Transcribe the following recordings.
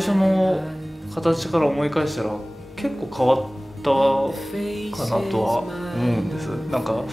初の形から思い返したら結構変わったかなとは思うんです。なんか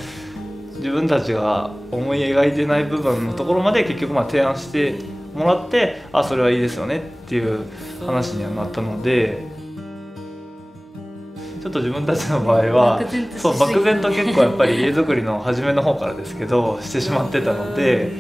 自分たちが思い描いてない部分のところまで結局まあ提案してもらってあそれはいいですよねっていう話にはなったのでちょっと自分たちの場合はそう漠然と結構やっぱり家づくりの初めの方からですけどしてしまってたので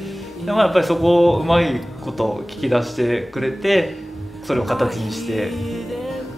でもやっぱりそこをうまいこと聞き出してくれてそれを形にして、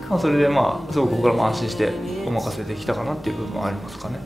まあ、それでまあすごく僕らも安心してお任せできたかなっていう部分はありますかね。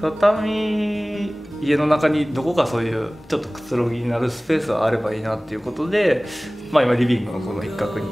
畳家の中にどこかそういうちょっとくつろぎになるスペースがあればいいなっていうことで、まあ、今リビングのこの一角に、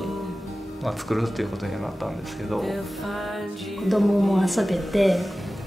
まあ、作るっていうことにはなったんですけど。子供も遊べて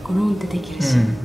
ゴロンってできるし、うん、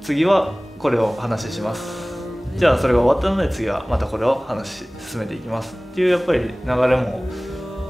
次はこれを話します。じゃあそれが終わったので次はまたこれを話し進めていきますっていうやっぱり流れも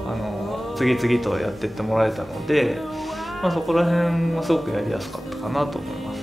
あの次々とやってってもらえたので、まあ、そこら辺はすごくやりやすかったかなと思います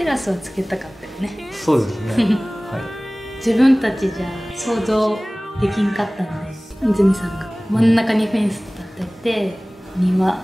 テラスをつけたかったよね。そうですね。はい。自分たちじゃ想像できんかったので泉さんが。真ん中にフェンス立てて庭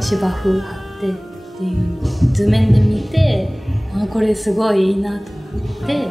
芝生張ってっていうのを図面で見てあこれすごいいいなと思って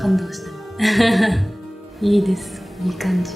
感動した。いいです。いい感じ